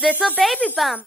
Little baby bump.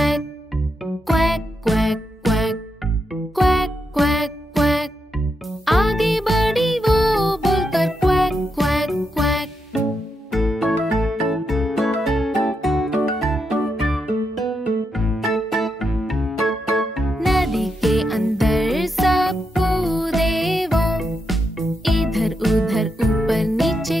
नीचे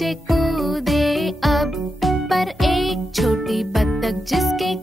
कूदे अब पर एक छोटी बत्तख जिसके